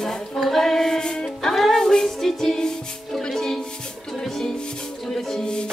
la forêt, un Wistiti, tout petit, tout petit, tout petit,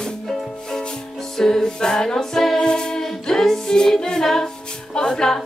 se balançait de ci, de là, hop là,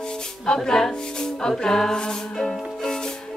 hop là, hop là.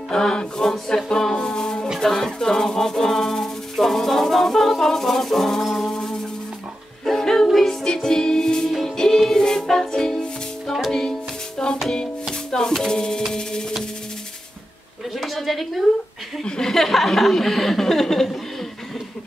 Un grand serpent d'un temps rampant, pan, pan, pan, pan, pan, pan, pan. Le Wistiti, il est parti, tant pis, tant pis, tant pis.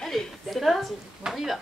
Allez, D'accord on y va.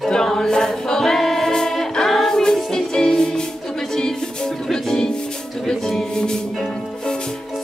Dans la forêt, un Wistiti, tout petit, tout petit, tout petit,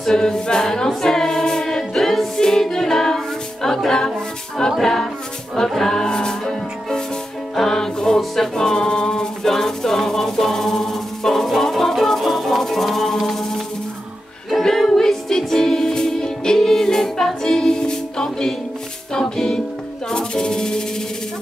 se balançait de ci, de là, hop là, hop là, hop là. Tant pis, tant pis.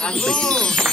Bravo